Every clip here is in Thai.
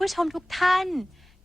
ผู้ชมทุกท่าน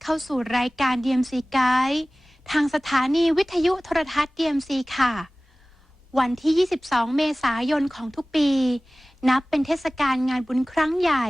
เข้าสู่รายการ DMC Guide ทางสถานีวิทยุโทรทัศน์ DMC ค่ะ วันที่ 22 เมษายนของทุกปี นับเป็นเทศกาลงานบุญครั้งใหญ่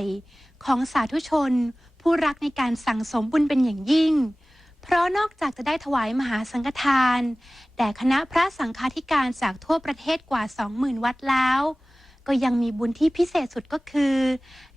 ของสาธุชน ผู้รักในการสั่งสมบุญเป็นอย่างยิ่ง เพราะนอกจากจะได้ถวายมหาสังฆทานแด่คณะพระสังฆาธิการจากทั่วประเทศกว่า 20,000 วัดแล้ว ก็ยังมีบุญที่พิเศษสุดก็คือ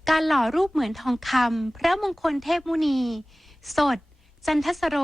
การหล่อรูปเหมือนทองคำพระมงคลเทพมุนี สด จันทสโร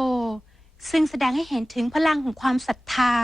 ซึ่งแสดงให้เห็นถึงพลังของความศรัทธา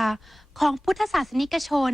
ของพุทธศาสนิกชน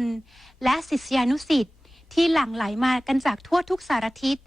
และศิษยานุสิษย์ที่หลั่งไหลมากันจากทั่วทุกสารทิศ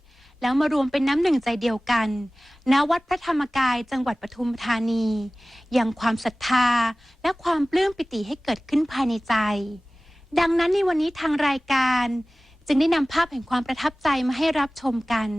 แล้วมารวมเป็นน้ำหนึ่งใจเดียวกัน ณ วัดพระธรรมกายจังหวัดปทุมธานี อยังความศรัทธาและความปลื้มปิติให้เกิดขึ้นภายในใจ ดังนั้นในวันนี้ทางรายการ จึงได้นำภาพแห่งความประทับใจมาให้รับชมกัน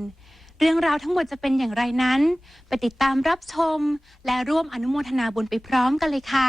เรื่องราวทั้งหมดจะเป็นอย่างไรนั้น ไปติดตามรับชม และร่วมอนุโมทนาบุญไปพร้อมกันเลยค่ะ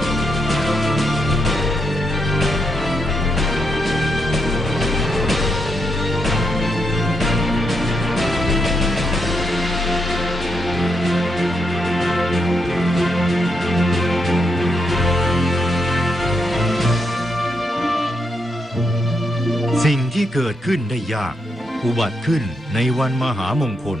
เกิดขึ้นได้ยาก อุบัติขึ้นในวันมหามงคล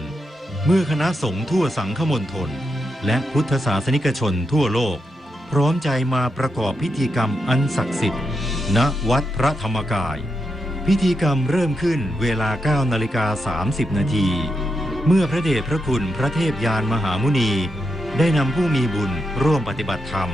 เมื่อคณะสงฆ์ทั่วสังฆมณฑลและพุทธศาสนิกชนทั่วโลก พร้อมใจมาประกอบพิธีกรรมอันศักดิ์สิทธิ์ ณวัดพระธรรมกาย พิธีกรรมเริ่มขึ้นเวลา9นาฬิกา30 นาทีเมื่อพระเดชพระคุณพระเทพยานมหามุนี ได้นำผู้มีบุญร่วมปฏิบัติธรรม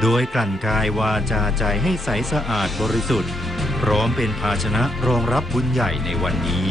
โดยกลั่นกายวาจาใจให้ใสสะอาดบริสุทธิ์ พร้อมเป็นภาชนะรองรับบุญใหญ่ในวันนี้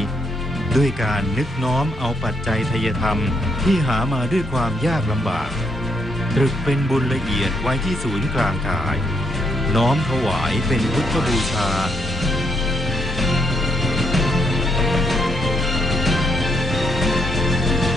ด้วยการนึกน้อมเอาปัจจัยทยธรรมที่หามาด้วยความยากลำบากตรึกเป็นบุญละเอียดไว้ที่ศูนย์กลางกาย น้อมถวายเป็นพุทธบูชา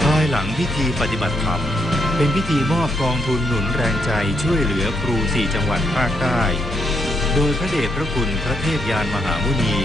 ภายหลังพิธีปฏิบัติธรรมเป็นพิธีมอบกองทุนหนุนแรงใจช่วยเหลือครูสี่จังหวัดภาคใต้ โดยพระเดชพระคุณพระเทพยานมหามุนี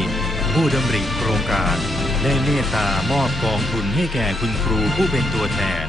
ผู้ดำริโครงการ ได้เมตตามอบกองทุนให้แก่คุณครูผู้เป็นตัวแทน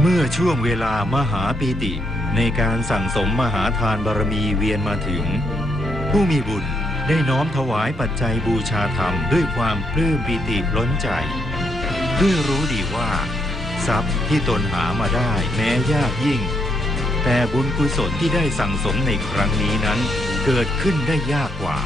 เมื่อช่วงเวลามหาปีติในการสั่งสมมหาทานบารมีเวียนมาถึง ผู้มีบุญได้น้อมถวายปัจจัยบูชาธรรมด้วยความปลื้มปีติล้นใจ ด้วยรู้ดีว่า ทรัพย์ที่ตนหามาได้แม้ยากยิ่ง แต่บุญกุศลที่ได้สั่งสมในครั้งนี้นั้นเกิดขึ้นได้ยากกว่า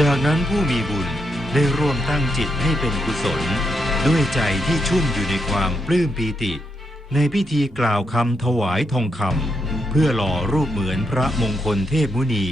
จากนั้นผู้มีบุญได้ร่วมตั้งจิตให้เป็นกุศล ด้วยใจที่ชุ่มอยู่ในความปลื้มปีติ ในพิธีกล่าวคำถวายทองคำเพื่อหล่อรูปเหมือนพระมงคลเทพมุนี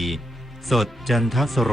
สดจันทสโร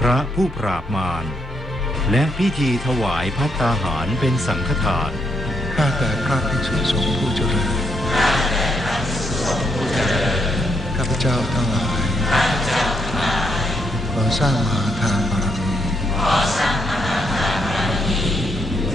พระผู้ปราบมาร และพิธีถวายพัตตาหารเป็นสังฆทาน ข้าแต่พระภิกษุสงฆ์ผู้เจริญข้าพเจ้าทั้งหลายขอสร้างมหาทานบารมี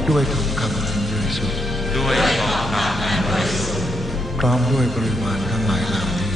ด้วยทองคำอันบริสุทธิ์ด้วยทองคำอันบริสุทธิ์พร้อมด้วยบริวารทั้งหลายเหล่านี้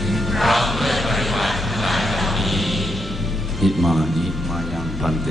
อิมานิมายังพันเต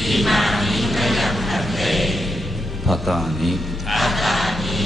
อิมานิมายังพันเตพัตตานิพัตตานิ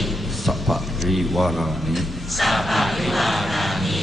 สัพพะริวารานิสัพพะริวารานิ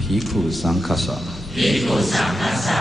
ภิกขุสังฆสะภิกขุสังฆสะ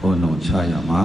โอโนชายามะ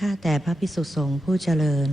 ข้าแต่พระพิสุสงฆ์ผู้เจริญ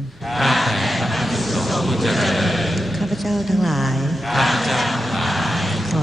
ข้าพเจ้าทั้งหลายขอ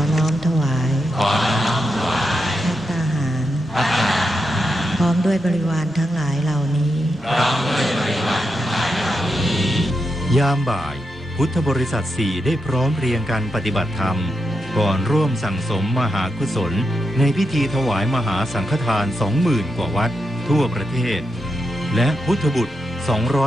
น้อมถวายพัตตาหารพร้อมด้วยบริวารทั้งหลายเหล่านี้ ยามบ่าย พุทธบริษัทสี่ได้พร้อมเรียงกันปฏิบัติธรรม ก่อนร่วมสั่งสมมหากุศล ในพิธีถวายมหาสังฆทานสองหมื่นกว่าวัด ทั่วประเทศ และพุทธบุตร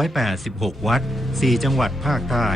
286 วัด 4 จังหวัดภาคใต้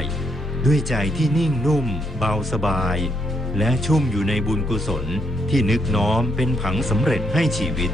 ด้วยใจที่นิ่งนุ่ม เบาสบาย และชุ่มอยู่ในบุญกุศลที่นึกน้อมเป็นผังสำเร็จให้ชีวิต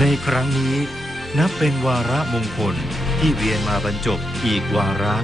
ในครั้งนี้นับเป็นวาระมงคลที่เวียนมาบรรจบอีกวาระ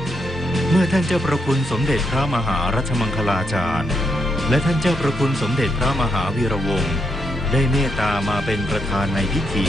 เมื่อท่านเจ้าประคุณสมเด็จพระมหารัชมังคลาจารย์ และท่านเจ้าประคุณสมเด็จพระมหาวีระวงศ์ได้เมตตามาเป็นประธานในพิธี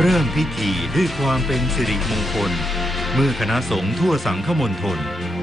เริ่มพิธีด้วยความเป็นสิริมงคล เมื่อคณะสงฆ์ทั่วสังฆมณฑล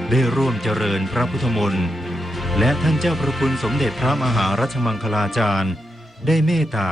ได้ร่วมเจริญพระพุทธมนต์และท่านเจ้าประคุณสมเด็จพระมหารัชมังคลาจารย์ ได้เมตตา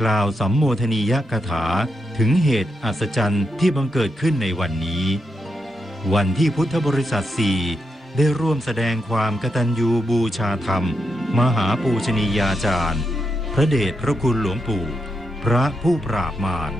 กล่าวสัมโมทนียกถาถึงเหตุอัศจรรย์ที่บังเกิดขึ้นในวันนี้ วันที่พุทธบริษัทสี่ได้ร่วมแสดงความกตัญญูบูชาธรรม มหาปูชนียาจารย์ พระเดชพระคุณหลวงปู่ พระผู้ปราบมาร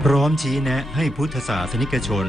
พร้อมชี้แนะให้พุทธศาสนิกชน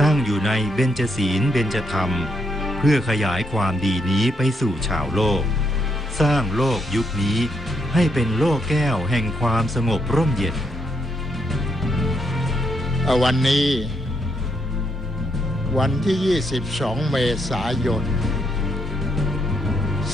ตั้งอยู่ในเบญจศีลเบญจธรรม เพื่อขยายความดีนี้ไปสู่ชาวโลก สร้างโลกยุคนี้ให้เป็นโลกแก้วแห่งความสงบร่มเย็น วันนี้ วันที่ 22 เมษายน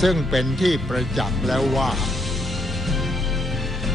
ซึ่งเป็นที่ประจักษ์แล้วว่า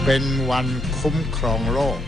เป็นวันคุ้มครองโลก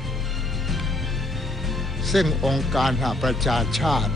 ซึ่งองค์การหาประชาชาติ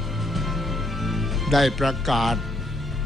ได้ประกาศ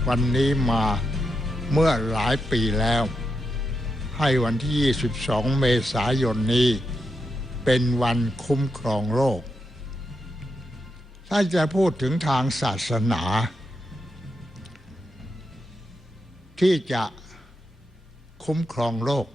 วันนี้มา เมื่อหลายปีแล้ว ให้วันที่ 22 เมษายนนี้ เป็นวันคุ้มครองโลกถ้าจะพูดถึงทางศาสนา ที่จะคุ้มครองโลก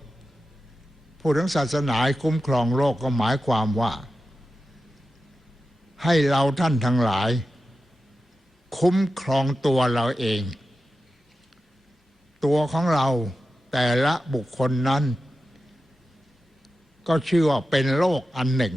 พูดถึงศาสนาคุ้มครองโลกก็หมายความว่า ให้เราท่านทั้งหลาย คุ้มครองตัวเราเอง ตัวของเราแต่ละบุคคลนั้น ก็ชื่อว่าเป็นโลกอันหนึ่ง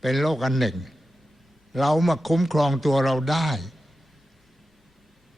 เป็นโลกอันหนึ่ง เรามาคุ้มครองตัวเราได้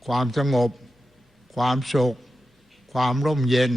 ความสงบ ความสุข ความร่มเย็น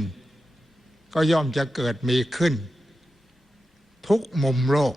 ก็ย่อมจะเกิดมีขึ้น ทุกมุมโลก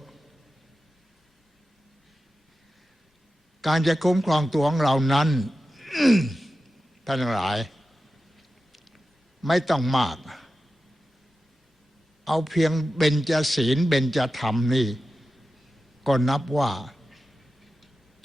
การจะคุ้มครองตัวของเรานั้น ท่านทั้งหลาย ไม่ต้องมาก เอาเพียงเบญจศีลเบญจธรรมนี่ ก็นับว่า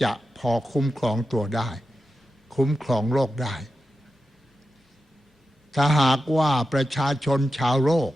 จะพอคุ้มครองตัวได้ คุ้มครองโลกได้ ถ้าหากว่าประชาชนชาวโลก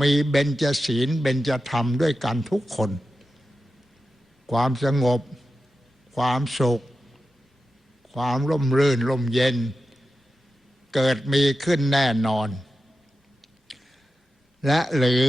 มีเบญจศีลเบญจธรรมด้วยกันทุกคน ความสงบ ความสุข ความร่มรื่นร่มเย็น เกิดมีขึ้นแน่นอน และหรือ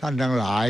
ท่านทั้งหลาย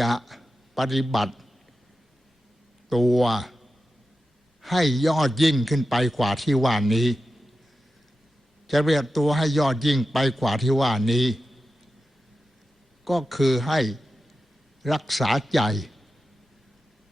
จะปฏิบัติ ตัวให้ยอดยิ่งขึ้นไปกว่าที่ว่านี้ จะเรียกตัวให้ยอดยิ่งไปกว่าที่ว่านี้ ก็คือให้รักษาใจ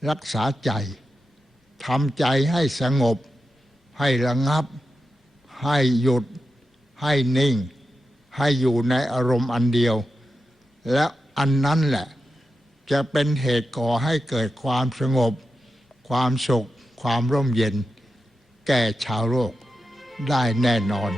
รักษาใจทำใจให้สงบ ให้ระงับ ให้หยุด ให้นิ่ง ให้อยู่ในอารมณ์อันเดียว และอันนั้นแหละ จะเป็นเหตุก่อให้เกิดความสงบ ความสุข ความร่มเย็น แก่ชาวโลกได้แน่นอน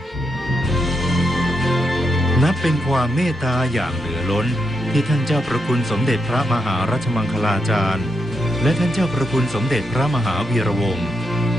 นับเป็นความเมตตาอย่างเหลือล้น ที่ท่านเจ้าประคุณสมเด็จพระมหารัชมังคลาจารย์ และท่านเจ้าประคุณสมเด็จพระมหาวีระวงศ์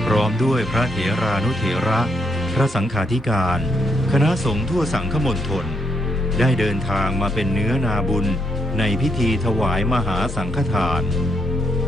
พร้อมด้วยพระเถรานุเถระ พระสังฆาธิการ คณะสงฆ์ทั่วสังฆมณฑลได้เดินทางมาเป็นเนื้อนาบุญในพิธีถวายมหาสังฆทาน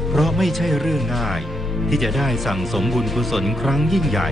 เพราะไม่ใช่เรื่องง่ายที่จะได้สั่งสมบุญกุศลครั้งยิ่งใหญ่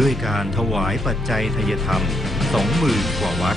ด้วยการถวายปัจจัยทยธรรมสองหมื่นกว่าวัด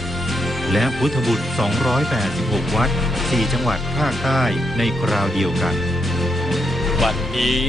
และพุทธบุตร 286 วัด 4 จังหวัดภาคใต้ในคราวเดียวกัน วันนี้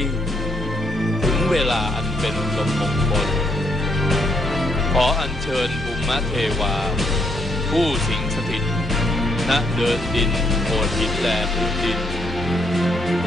ถึงเวลาอันเป็นลมมงคล ขออัญเชิญภูมิเทวา ผู้สิงสถิตณเดินดินโคนหินแลพื้นดิน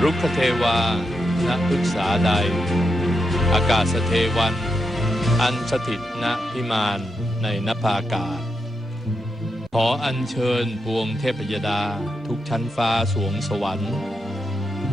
รุกขเทวาณพฤกษาใด อากาศเทวัน อันสถิตณพิมานในนภาอากาศ ขออัญเชิญพวงเทพยดาทุกชั้นฟ้าสวงสวรรค์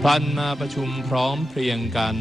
พลันมาประชุมพร้อมเพรียงกัน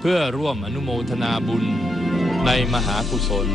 เพื่อร่วมอนุโมทนาบุญในมหากุศล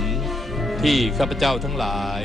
ที่ข้าพเจ้าทั้งหลาย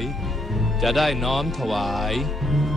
จะได้น้อมถวาย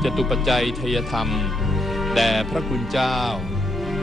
จตุปัจจัยทยธรรม แด่พระคุณเจ้า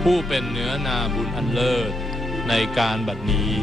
ผู้เป็นเนื้อนาบุญอันเลิศในการบัดนี้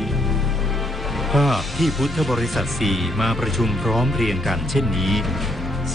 ภาพที่พุทธบริษัทสี่มาประชุมพร้อมเพรียงกันเช่นนี้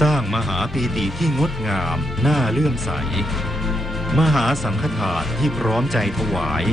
สร้างมหาปีติที่งดงามน่าเลื่อมใส มหาสังฆทานที่พร้อมใจถวาย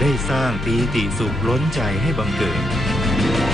ได้สร้างปีติสุขล้นใจให้บังเกิด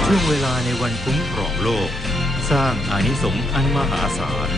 ช่วงเวลาในวันคุ้มครองโลก สร้างอานิสงส์อันมหาศาล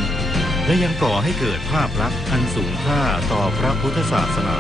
และยังก่อให้เกิดภาพลักษณ์อันสูงค่าต่อพระพุทธศาสนา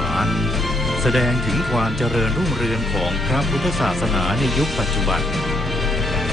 แสดงถึงความเจริญรุ่งเรืองของพระพุทธศาสนาในยุคปัจจุบัน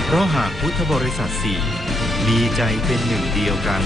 เพราะหากพุทธบริษัทสี่มีใจเป็นหนึ่งเดียวกัน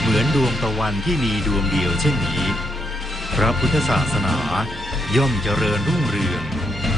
เหมือนดวงตะวันที่มีดวงเดียวเช่นนี้ พระพุทธศาสนาย่อมเจริญรุ่งเรือง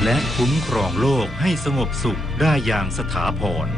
และคุ้มครองโลกให้สงบสุขได้อย่างสถาพร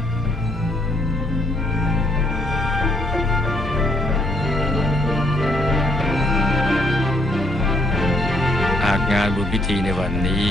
หากงานบุญพิธีในวันนี้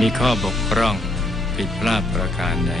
มีข้อบกพร่องผิดพลาดประการใด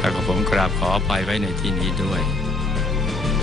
ข้าขผมกราบขออภัยไว้ในที่นี้ด้วย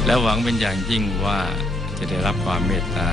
และหวังเป็นอย่างยิ่งว่า จะได้รับความเมตตา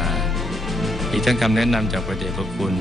อีกทั้งคำแนะนำจากพระเดชพระคุณ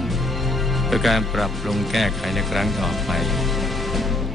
เพื่อการปรับปรุงแก้ไขในครั้งต่อไป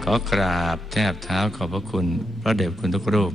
ขอกราบแทบเท้าขอบพระคุณ พระเดชพระคุณทุกรูป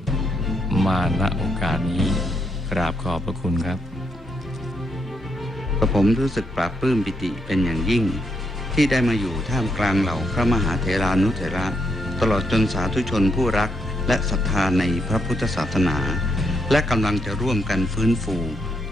มาณโอกาสนี้กราบขอบพระคุณครับกระผมรู้สึกปลาบปลื้มปิติเป็นอย่างยิ่ง ที่ได้มาอยู่ท่ามกลางเหล่าพระมหาเถรานุเถระ ตลอดจนสาธุชนผู้รักและศรัทธาในพระพุทธศาสนา และกำลังจะร่วมกันฟื้นฟู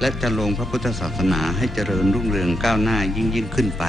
และจะลงพระพุทธศาสนาให้เจริญรุ่งเรืองก้าวหน้ายิ่งยิ่งขึ้นไป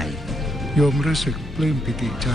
โยมรู้สึกปลื้มปิติใจ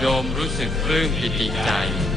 โยมรู้สึกปลื้มปิติใจ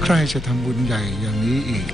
ใครจะทำบุญใหญ่อย่างนี้อีก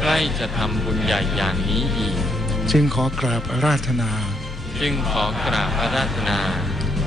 ใกล้จะทำบุญใหญ่อย่างนี้อีก จึงขอกราบอาราธนา จึงขอกราบอาราธนา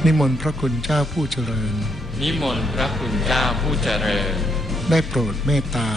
นิมนต์พระคุณเจ้าผู้เจริญ นิมนต์พระคุณเจ้าผู้เจริญ ได้โปรดเมตตา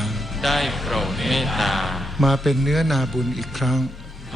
ได้โปรดเมตตา มาเป็นเนื้อนาบุญอีกครั้ง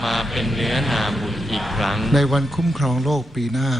มาเป็นเนื้อนาบุญอีกครั้ง ในวันคุ้มครองโลกปีหน้า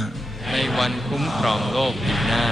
ในวันคุ้มครองโลกปีหน้า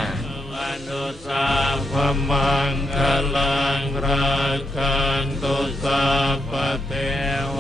อนุสาพมังคลังราคันตุสัพพเท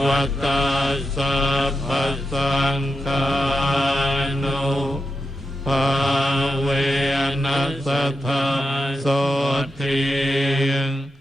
วตาสัพพสังฆานุภาเวนัสธาโสทิง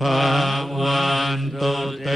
ภาวันตุเต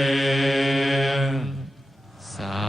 สา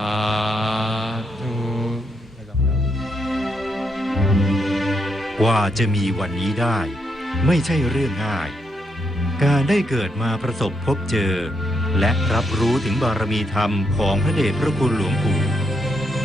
ธุกว่าจะมีวันนี้ได้ ไม่ใช่เรื่องง่าย การได้เกิดมาประสบพบเจอ และรับรู้ถึงบารมีธรรมของพระเดชพระคุณหลวงปู่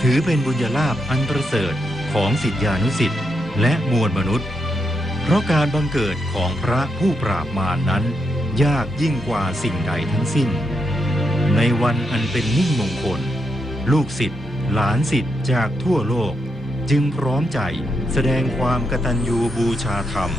ถือเป็นบุญญาลาภอันประเสริฐของสิทธิานุสิทธิ์และมวลมนุษย์ เพราะการบังเกิดของพระผู้ปราบมารนั้น ยากยิ่งกว่าสิ่งใดทั้งสิ้น ในวันอันเป็นมิ่งมงคล ลูกศิษย์หลานศิษย์จากทั่วโลก จึงพร้อมใจแสดงความกตัญญูบูชาธรรม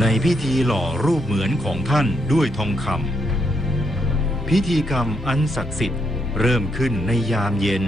ในพิธีหล่อรูปเหมือนของท่านด้วยทองคำพิธีกรรมอันศักดิ์สิทธิ์เริ่มขึ้นในยามเย็น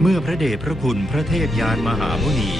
เมื่อพระเดชพระคุณพระเทพยานมหามุนี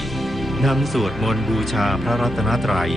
นำสวดมนต์บูชาพระรัตนตรัย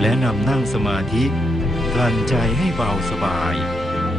และนำนั่งสมาธิ กลั่นใจให้เบาสบาย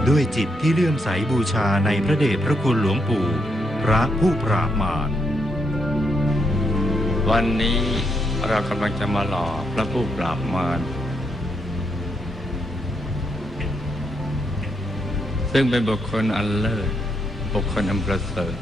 ด้วยจิตที่เลื่อมใสบูชาในพระเดชพระคุณหลวงปู่ พระผู้ปราบมารวันนี้เรากำลังจะมาหล่อพระผู้ปราบมารซึ่งเป็นบุคคลอันเลิศบุคคลอันประเสริฐ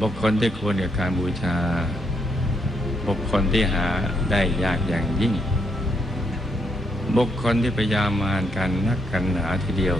บุคคลที่ควรกับการบูชา บุคคลที่หาได้ยากอย่างยิ่ง บุคคลที่พยายามมานกันนักกันหนาทีเดียว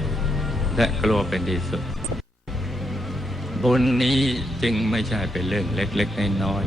และกลัวเป็นที่สุด บุญนี้จึงไม่ใช่เป็นเรื่องเล็ก ๆ น้อย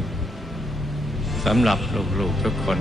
ๆสำหรับลูกๆทุกคน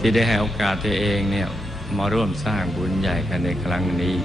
ที่ได้ให้โอกาสตัวเองเนี่ยมาร่วมสร้างบุญใหญ่กันในครั้งนี้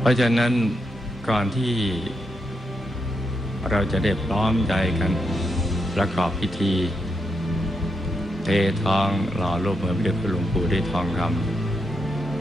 เพราะฉะนั้นก่อนที่เราจะได้พร้อมใจกันประกอบพิธี เททองหล่อรูปเหมือนพระเดชพระหลวงปู่ด้ทองค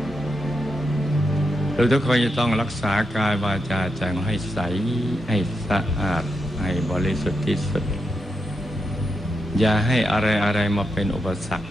ำเราทุกคนจะต้องรักษากายวาจาใจของให้ใสให้สะอาดให้บริสุทธิ์ที่สุด อย่าให้อะไรอะไรมาเป็นอุปสรรค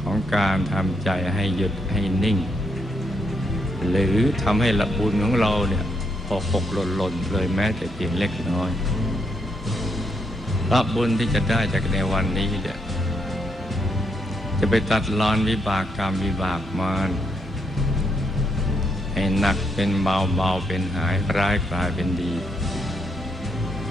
ของการทำใจให้หยุดให้นิ่ง หรือทำให้ละบุญของเราเนี่ยหกหกหล่นหล่นเลยแม้แต่เพียงเล็กน้อย รับบุญที่จะได้จากในวันนี้เนี่ยจะไปตัดรอนวิบากกรรมวิบากมารให้หนักเป็นเบาเบาเป็นหายร้ายกลายเป็นดี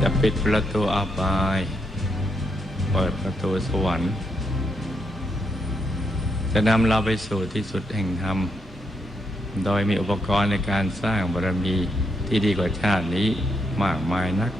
จะปิดประตูอาบาย เปิดประตูสวรรค์ จะนำเราไปสู่ที่สุดแห่งธรรม โดยมีอุปกรณ์ในการสร้างบารมีที่ดีกว่าชาตินี้มากมายนัก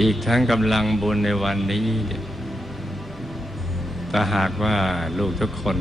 อีกทั้งกำลังบุญในวันนี้เนี่ยถ้าหากว่าลูกทุกคน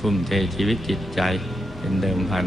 ทุ่มเทชีวิตจิตใจเป็นเดิมพัน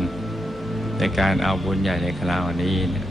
ในการเอาบุญใหญ่ในคราวนี้เนี่ย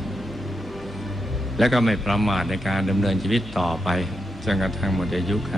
แล้วก็ไม่ประมาทในการดำเนินชีวิตต่อไปจนกระทั่งหมดอายุไข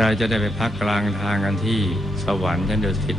เราจะได้ไปพักกลางทางกันที่สวรรค์ชั้นดุสิต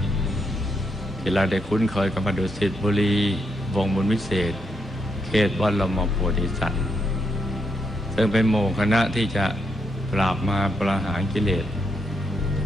ที่เราได้คุ้นเคยกับพระดุสิตบุรี วงบุญวิเศษ เขตวัดลมโพธิสัตว์ ซึ่งเป็นหมู่คณะที่จะปราบมาประหารกิเลส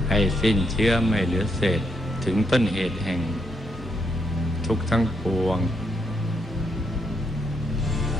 ให้สิ้นเชื้อไม่เหลือเศษถึงต้นเหตุแห่ง ทุกข์ทั้งปวง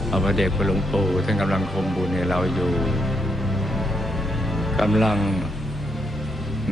เอาพระเดชพระหลวงปู่ท่านกำลังคมบุญในเราอยู่กำลัง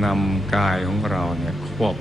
นำกายของเราเนี่ยควบ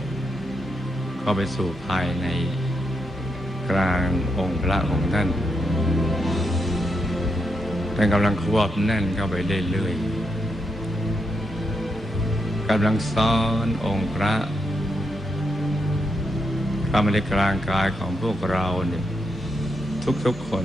เข้าไปสู่ภายในกลางองค์พระของท่าน ท่านกำลังควบแน่นเข้าไปเรื่อยๆกำลังซ้อนองค์พระเข้ามาในกลางกายของพวกเราเนี่ยทุกๆคน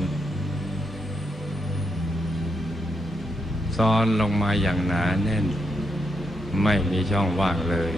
ซ้อนลงมาอย่างหนาแน่น ไม่มีช่องว่างเลย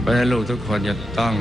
เพราะฉะนั้นลูกทุกคนจะต้อง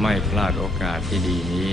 ไม่พลาดโอกาสที่ดีนี้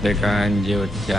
โดยการหยุดใจ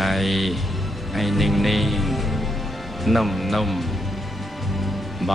ให้นิ่งๆนุ่มๆเบ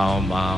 า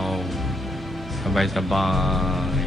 ๆสบาย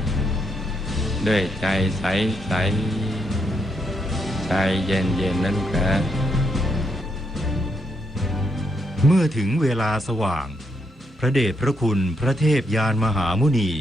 ๆด้วยใจใสๆใจเย็นๆนะลูกนะเมื่อถึงเวลาสว่าง พระเดชพระคุณพระเทพยานมหามุนี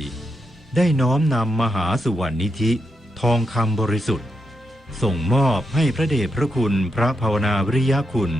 ได้น้อมนำมหาสุวรรณนิธิ ทองคำบริสุทธิ์ ส่งมอบให้พระเดชพระคุณพระภาวนาวิริยคุณ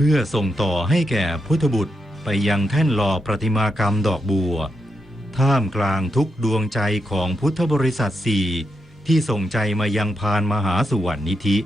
เพื่อส่งต่อให้แก่พุทธบุตรไปยังแท่นหล่อประติมากรรมดอกบัว ท่ามกลางทุกดวงใจของพุทธบริษัทสี่ที่ส่งใจมายังพานมหาสุวรรณนิธิ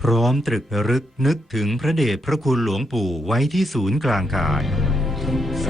พร้อมตรึกรึกนึกถึงพระเดชพระคุณหลวงปู่ไว้ที่ศูนย์กลางกายส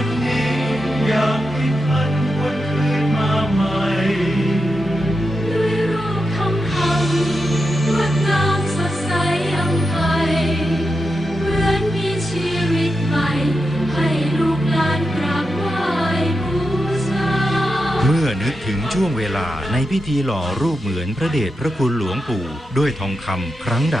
าในพิธีหล่อรูปเหมือนพระเดชพระคุณหลวงปู่ด้วยทองคำครั้งใด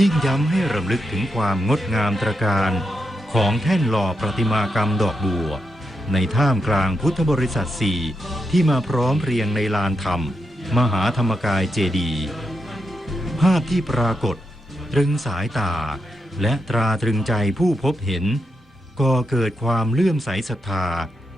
ยิ่งย้ำให้รำลึกถึงความงดงามตระการของแท่นหล่อประติมากรรมดอกบัว ในท่ามกลางพุทธบริษัทสี่ที่มาพร้อมเรียงในลานธรรม มหาธรรมกายเจดีภาพที่ปรากฏ ตรึงสายตา และตราตรึงใจผู้พบเห็นก็เกิดความเลื่อมใสศรัทธา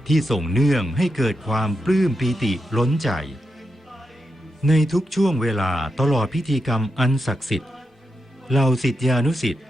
ที่ส่งเนื่องให้เกิดความปลื้มปีติล้นใจ ในทุกช่วงเวลาตลอดพิธีกรรมอันศักดิ์สิทธิ์เหล่าสิทธิานุสิทธิ์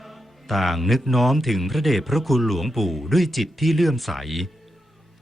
ต่างนึกน้อมถึงพระเดชพระคุณหลวงปู่ด้วยจิตที่เลื่อมใส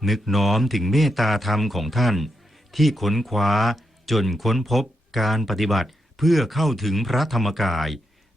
นึกน้อมถึงเมตตาธรรมของท่าน ที่ค้นคว้าจนค้นพบการปฏิบัติเพื่อเข้าถึงพระธรรมกาย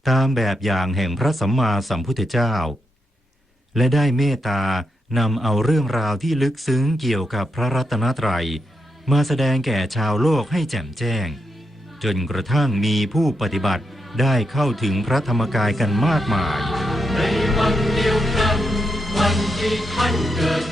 ตามแบบอย่างแห่งพระสัมมาสัมพุทธเจ้า และได้เมตตา นำเอาเรื่องราวที่ลึกซึ้งเกี่ยวกับพระรัตนตรัย มาแสดงแก่ชาวโลกให้แจ่มแจ้ง จนกระทั่งมีผู้ปฏิบัติได้เข้าถึงพระธรรมกายกันมากมาย ในวันเดียวกัน วันที่ท่านเกิด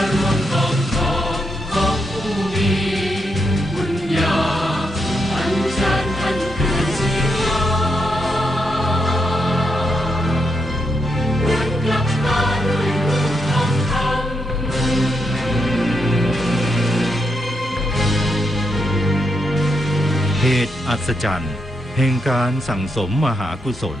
ศจรรย์แห่งการสั่งสมมหากุศล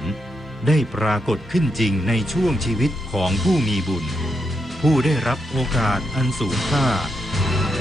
ได้ปรากฏขึ้นจริงในช่วงชีวิตของผู้มีบุญ ผู้ได้รับโอกาสอันสูงค่า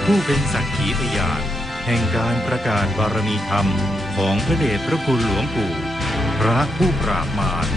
ผู้เป็นสักขีพยานแห่งการประกาศบารมีธรรมของพระเดชพระคุณหลวงปู่ พระผู้ปราบมาร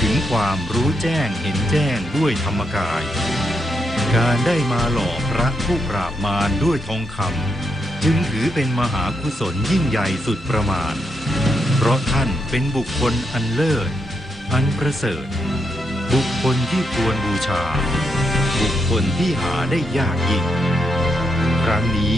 ถึงความรู้แจ้งเห็นแจ้งด้วยธรรมกาย การได้มาหล่อพระผู้ปราบมารด้วยทองคำ จึงถือเป็นมหากุศลยิ่งใหญ่สุดประมาณ เพราะท่านเป็นบุคคลอันเลิศ อันประเสริฐ บุคคลที่ควรบูชา บุคคลที่หาได้ยากยิ่ง ครั้งนี้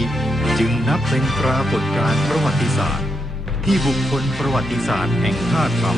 จึงนับเป็นปรากฏการณ์ประวัติศาสตร์ ที่บุคคลประวัติศาสตร์แห่งชาติธรรม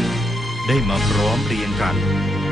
ได้มาพร้อมเรียงกัน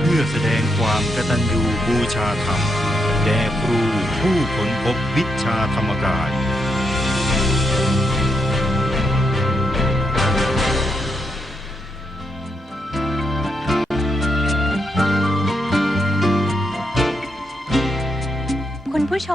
เพื่อแสดงความกตัญญูบูชาธรรมแด่ครูผู้ค้นพบวิชาธรรมกาย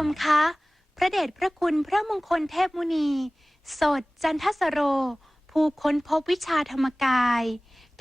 มคะ พระเดชพระคุณพระมงคลเทพมุนี สดจันทสโร ผู้ค้นพบวิชาธรรมกาย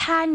ท่าน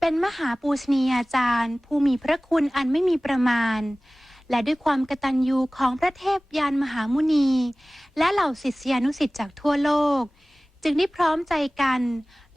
เป็นมหาปูชนียาจารย์ ผู้มีพระคุณอันไม่มีประมาณ และด้วยความกตัญญูของพระเทพยานมหามุนี และเหล่าศิษยานุศิษย์จากทั่วโลก จึงได้พร้อมใจกัน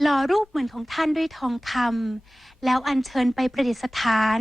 หล่อรูปเหมือนของท่านด้วยทองคำแล้วอัญเชิญไปประดิษฐาน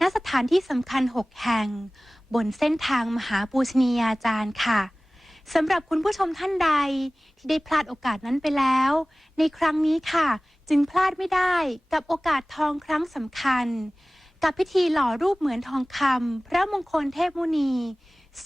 ณสถานที่สำคัญหกแห่ง บนเส้นทางมหาปูชนียาจารย์ค่ะสำหรับคุณผู้ชมท่านใดที่ได้พลาดโอกาสนั้นไปแล้ว ในครั้งนี้ค่ะ จึงพลาดไม่ได้กับโอกาสทองครั้งสำคัญ กับพิธีหล่อรูปเหมือนทองคำพระมงคลเทพมุนี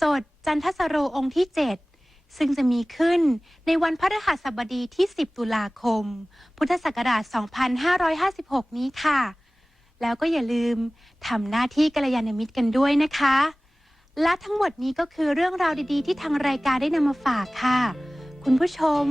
สดจันทสโรองค์ที่ 7 ซึ่งจะมีขึ้นในวันพฤหัสบดีที่ 10 ตุลาคม พุทธศักราช 2556 นี้ค่ะ แล้วก็อย่าลืมทำหน้าที่กัลยาณมิตรกันด้วยนะคะ และทั้งหมดนี้ก็คือเรื่องราวดีๆ ที่ทางรายการได้นำมาฝากค่ะ คุณผู้ชม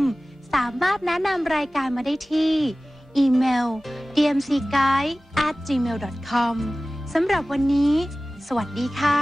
สามารถแนะนำรายการมาได้ที่ อีเมล dmcguide@gmail.com สำหรับวันนี้ สวัสดีค่ะ